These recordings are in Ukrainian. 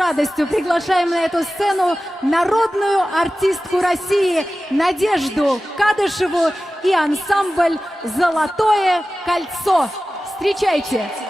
радостью приглашаем на эту сцену народную артистку России Надежду Кадышеву и ансамбль «Золотое кольцо». Встречайте!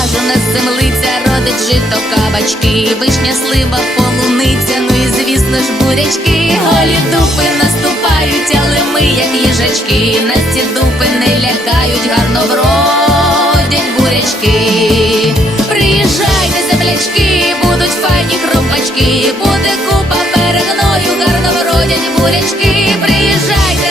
Ой, на землиця родить жито кабачки, вишня, слива, полуниця, ну і звісно ж бурячки. Голі дупи наступають, але ми, як їжачки, нас ці дупи не лякають, гарно вродять бурячки. Приїжджайте, землячки, будуть файні хропачки, буде купа перегною, гарно вродять бурячки. Приїжджайте,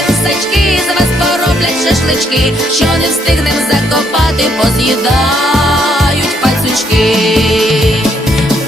русачки, за вас пороблять шашлички, що не встигнем закопати, поз'їдають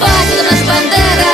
Батько наш Бандера,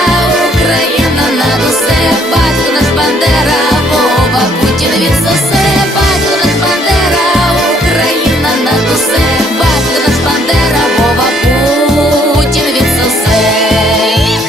Україна над усе, батько наш Бандера, Вова, Путін відсосе, батько наш Бандера, Україна над усе, батько наш Бандера, Вова.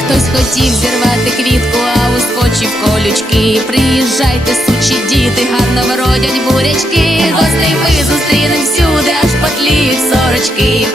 Хтось хотів зірвати квітку, а ускочив колючки. Приїжджайте, сучі діти, гарно вродять бурячки. Гостей ми зустрінем всюди, аж потліють сорочки.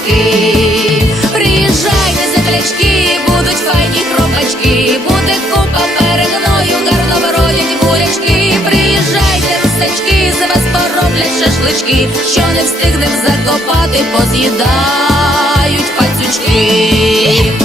Вродять. Приїжджайте, землячки, будуть файні хропачки. Буде купа перегною, гарно вродять бурячки. Приїжджайте, русачки, за вас пороблять шашлички, що не встигнем закопати, поз'їдають пацючки.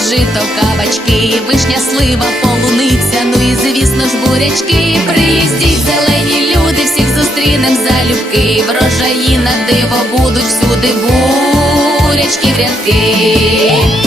Жито кабачки, вишня, слива, полуниця, ну і звісно ж бурячки. Приїздіть, зелені люди, всіх зустрінем залюбки. Врожаї на диво будуть всюди бурячки в рядки.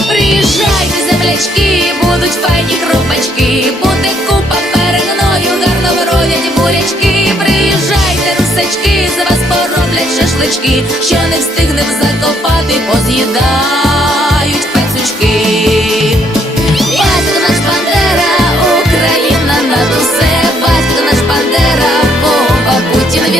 Приїжджайте, землячки, будуть файні хропачки, буде купа перегною, гарно вродять бурячки. Приїжджайте, русачки, за вас пороблять шашлички, що не встигнем закопати,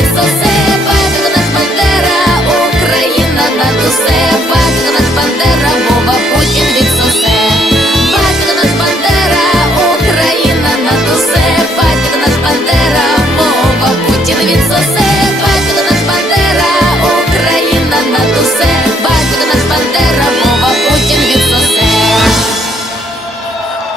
It's so sad.